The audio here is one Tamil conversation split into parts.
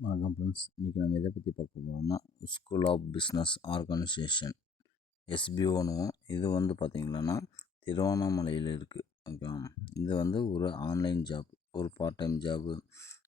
வணக்கம் ஃப்ரெண்ட்ஸ் இன்றைக்கி நம்ம எதை பற்றி பார்க்க போகிறோம்னா ஸ்கூல் ஆஃப் பிஸ்னஸ் ஆர்கனைசேஷன் எஸ்பிஓனுவோம் இது வந்து பார்த்திங்கன்னா திருவண்ணாமலையில் இருக்குது ஓகேவா இது வந்து ஒரு ஆன்லைன் ஜாப் ஒரு பார்ட் டைம் ஜாபு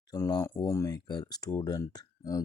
சொல்லலாம் ஹோம் மேக்கர் ஸ்டூடெண்ட்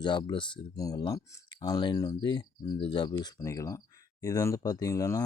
ஜாப்லெஸ் இருக்கவங்கெல்லாம் ஆன்லைன் வந்து இந்த ஜாப் யூஸ் பண்ணிக்கலாம். இது வந்து பார்த்திங்கன்னா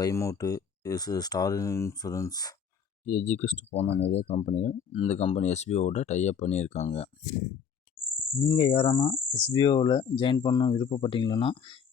பைமோட்டு ஸ்டார் இன்சூரன்ஸ் எஜுகேஸ்ட் போன நிறைய கம்பெனிகள் இந்த கம்பெனி எஸ்பிஓவோட டைப் பண்ணியிருக்காங்க. நீங்கள் யாரானா எஸ்பிஓவில் ஜாயின் பண்ண விருப்பப்பட்டீங்களன்னா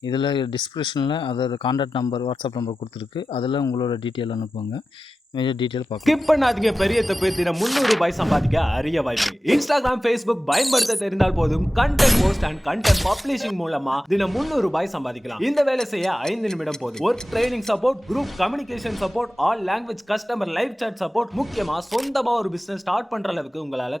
இதில் டிஸ்கிரிப்ஷனில் அதோட காண்டாக்ட் நம்பர் வாட்ஸ்அப் நம்பர் கொடுத்துருக்கு. அதில் உங்களோட டீட்டெயில் அனுப்புங்கள் ஸ்கிப் பண்ணாதீங்க பெரிய தப்பு தினம் முந்நூறு ரூபாய் சம்பாதிக்க அரிய வாய்ப்பு. இன்ஸ்டாகிராம் ஃபேஸ்புக் பயன்படுத்த தெரிந்தால் போதும். Content post and content publishing மூலமா தினம் முந்நூறு ரூபாய் சம்பாதிக்கலாம். இந்த வேலை செய்ய ஐந்து நிமிடம் போதும். Work training support group communication support all language customer live chat support முக்கியமா சொந்தமா ஒரு பிசினஸ் ஸ்டார்ட் பண்ற அளவுக்கு உங்களால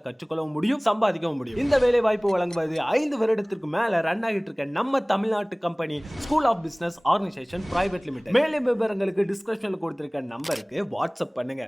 கற்றுக்கொள்ளவும் முடியும் சம்பாதிக்கவும் முடியும். இந்த வேலை வாய்ப்பு வழங்குவது ஐந்து வருடத்திற்கு மேல ரன் ஆகிட்டு இருக்க நம்ம தமிழ்நாட்டு company school of business organisation private limited மேலும் விவரங்களுக்கு டிஸ்கிரிப்ஷன்ல கொடுத்திருக்க நம்பருக்கு வாட்ஸ்அப் பண்ணுங்க.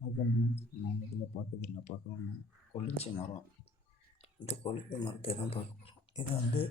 வணக்கம் நான் பார்க்குறது என்ன பார்க்கலாம்னா கொளிஞ்சி மரம். இந்த கொளிஞ்சி மரத்தை தான் பார்க்க போகிறோம் இது வந்து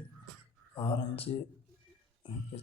ஆரஞ்சு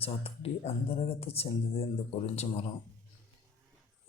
சாத்துக்குடி அந்த ரகத்தை சேர்ந்தது இந்த கொளிஞ்சி மரம்.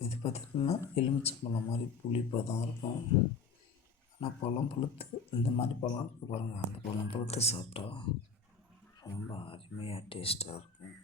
இது பார்த்திங்கன்னா எலுமிச்சை பழம் மாதிரி புளிப்பாக தான் இருக்கும். ஆனால் பழம் பழுத்து இந்த மாதிரி பழம் இருக்கு பாருங்கள் அந்த பழம் பழுத்து சாப்பிட்டா ரொம்ப அருமையாக டேஸ்ட்டாக இருக்கும்.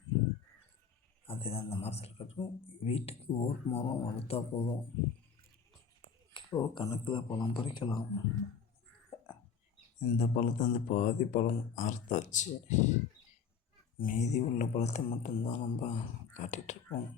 அதுதான் இந்த மரத்தில் கட்டும் வீட்டுக்கு ஒரு மரம் வளர்த்தா போதும். கிலோ கணக்கில் பழம் பறிக்கலாம். இந்த பழத்தை வந்து பாதி பழம் அறுத்தாச்சு. மீதி உள்ள பழத்தை மட்டும்தான் நம்ம காட்டிகிட்ருக்கோம்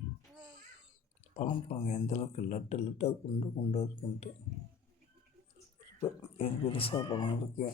பழம் பழம் எந்த அளவுக்கு லட்டு லட்டாக கொண்டு கொண்டு இருக்குன்ட்டு. பெரு பெருசாக பழம் இருக்குது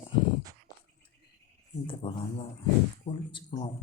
இந்த பழம் தான் குளிச்சு பழம்.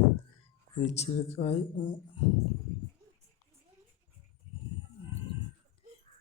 குளிச்சது காய்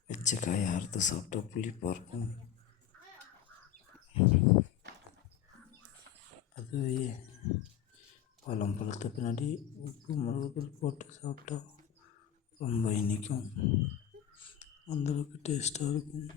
வச்ச அறுத்து சாப்பிட்டா புளிப்பாக இருக்கும் அதுவே பழம் பழுத்த பின்னாடி உப்பு மிளகுத்தூள் போட்டு சாப்பிட்டா ரொம்ப இனிக்கும் அந்தளவுக்கு டேஸ்ட்டாக இருக்கும்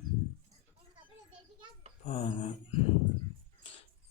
பாருங்கள்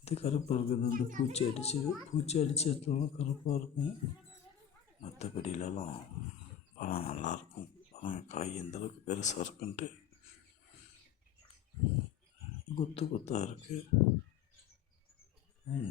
இது கருப்பாக இருக்கிறது வந்து பூச்சி அடிச்சது பூச்சி அடிச்ச இடத்துல கருப்பாக இருக்கும். மற்றபடியிலலாம் பழம் நல்லாயிருக்கும் பழம் காய் எந்தளவுக்கு பெருசாக இருக்குன்ட்டு கொத்து கொத்தாக இருக்குது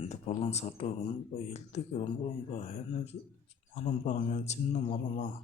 இந்த பழம் சாப்பிட்டா ரொம்ப ஹெல்த்துக்கு ரொம்ப ரொம்ப எனர்ஜி மரம் பாருங்கள் சின்ன மரம்லாம்.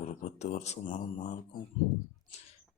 ஒரு பத்து வருஷம் மரமாக இருக்கும்.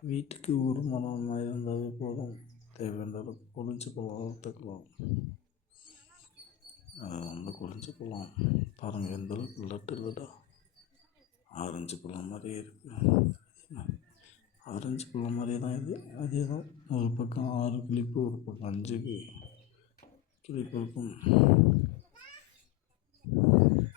வீட்டுக்கு ஒரு மரம் இருந்தாவே போதும். தேவையான அளவுக்கு குளிஞ்சு பழம் வளர்த்துக்கலாம் அது வந்து குளிஞ்சு பழம் பாருங்கள் எந்த அளவுக்கு லட்டு இல்லைடா ஆரஞ்சு பழம் மாதிரியே இருக்குது ஆரஞ்சு பழம் மாதிரியே தான் இது. அதே தான் ஒரு பக்கம் ஆறு கிளிப்பு ஒரு பக்கம் அஞ்சு கிளிப்பு இருக்கும்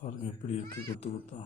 பாருங்கள் எப்படி இருக்குது கொத்து கொத்தா.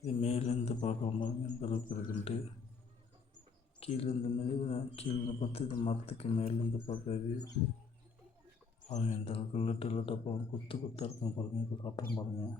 இது மேலேருந்து பார்க்க பாருங்க எந்த அளவுக்கு இருக்குன்ட்டு. கீழேருந்து மேலே கீழே பார்த்து இந்த மரத்துக்கு மேலேருந்து பார்க்கறது. பாருங்கள் எந்த அளவுக்கு லட்டு லட்டாக போகும். கொத்து கொத்தாக இருக்கும் பாருங்கள் இப்போ காட்டுறோம் பாருங்கள்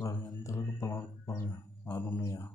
பாருங்கள் எந்த அளவுக்கு பழம் இருக்கு பாருங்கள் அருமையாக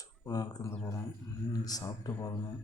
சூப்பராக இருக்கு இந்த பழம். சாப்பிட்டு பாருங்கள்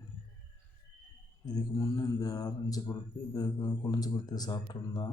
இதுக்கு முன்னே இந்த ஆரஞ்சு கொடுத்து இந்த குளிஞ்சு கொடுத்து சாப்பிட்ருந்தா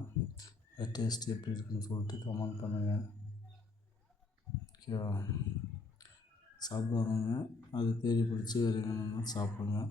டேஸ்ட் எப்படி இருக்குன்னு சொல்லிட்டு கமெண்ட் பண்ணுங்கள் ஓகேவா சாப்பிடுவாங்க. அது தேடி பிடிச்சி வேறு வேணும்னா சாப்பிடுங்க.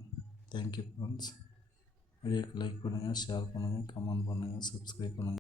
தேங்க்யூ ஃப்ரெண்ட்ஸ் வீடியோக்கு லைக் பண்ணுங்கள் ஷேர் பண்ணுங்கள் கமெண்ட் பண்ணுங்கள் சப்ஸ்கிரைப் பண்ணுங்கள்